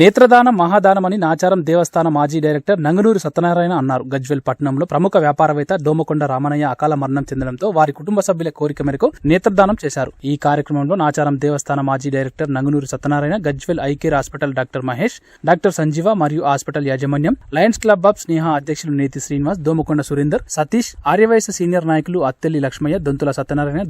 నేత్రదానం మహాదానమని నాచారం దేవస్థాన మాజీ డైరెక్టర్ నంగనూరు సత్యనారాయణ అన్నారు. గజ్వెల్ పట్టణంలో ప్రముఖ వ్యాపారవేత్త దోమకొండ రామనయ్య అకాల మరణం చెందడంతో వారి కుటుంబ సభ్యుల కోరిక మేరకు నేత్రదానం చేశారు. ఈ కార్యక్రమంలో నాచారం దేవస్థాన మాజీ director Nanganuru Satyanarayana Gajwel eye care hospital doctor Mahesh doctor Sanjeeva మరియు హాస్పిటల్ యాజమాన్యం లయన్స్ క్లబ్ ఆఫ్ స్నేహ అధ్యక్షులు నేతి శ్రీనివాస్ దోమకొండ సురేందర్ సతీష్ ఆర్యవైశ్య సీనియర్ నాయకులు అత్తెల్లి లక్ష్మయ్య దొంతుల సత్యనారాయణ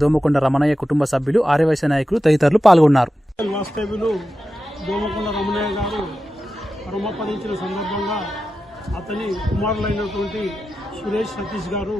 దోమకొండ రమణయ్య కుటుంబ సభ్యులు ఆర్యవైశ్య నాయకులు తదితరులు పాల్గొన్నారు. దోమకొండ రమణయ్య గారు పరమపదించిన సందర్భంగా అతని కుమారులైనటువంటి సురేష్ సతీష్ గారు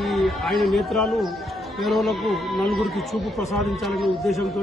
ఈ ఆయన నేత్రాలు వేరేలకు నలుగురికి చూపు ప్రసాదించాలనే ఉద్దేశంతో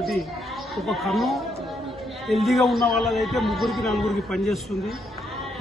ఒక కన్ను హెల్దీగా ఉన్న వాళ్ళదైతే ముగ్గురికి నలుగురికి పనిచేస్తుంది.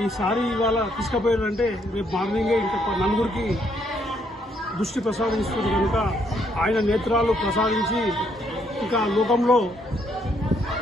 ఈసారి ఇవాళ తీసుకుపోయారంటే రేపు మార్నింగే ఇంకా నలుగురికి దృష్టి ప్రసాదిస్తుంది కనుక ఆయన నేత్రాలు ప్రసాదించి ఇంకా లోకంలో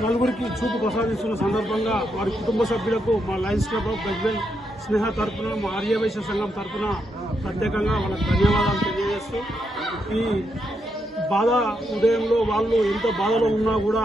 నలుగురికి చూపు ప్రసాదిస్తున్న సందర్భంగా వారి కుటుంబ సభ్యులకు మా lions club of Gajwel Sneha తరఫున మా ఆర్యవైశ్య సంఘం తరపున ప్రత్యేకంగా వాళ్ళకి ధన్యవాదాలు తెలియజేస్తూ ఈ బాధ ఉదయంలో వాళ్ళు ఎంత బాధలో ఉన్నా కూడా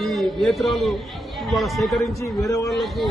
ఈ నేత్రాలు వాళ్ళ సేకరించి వేరే వాళ్ళకు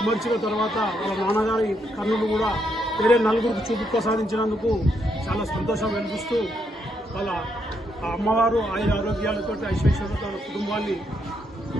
అమర్చిన తర్వాత వాళ్ళ నాన్నగారి కన్నులు కూడా వేరే నలుగురికి చూపు ప్రసాదించినందుకు చాలా సంతోషం వెలిపిస్తూ వాళ్ళ ఆ అమ్మవారు ఆయన ఆరోగ్యాలతో ఐశ్వర్యంతో కుటుంబాన్ని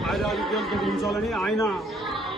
ఆయన ఆరోగ్యాలతో ఉంచాలని ఆయన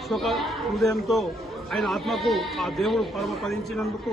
శోక హృదయంతో ఆయన ఆత్మకు ఆ దేవుడు పరమపదించినందుకు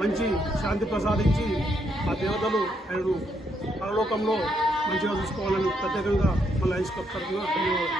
మంచి శాంతి ప్రసాదించి ఆ దేవతలు ఆయన పరలోకంలో మంచిగా చూసుకోవాలని ప్రత్యేకంగా మళ్ళీ ఐస్ ధన్యవాదాలు.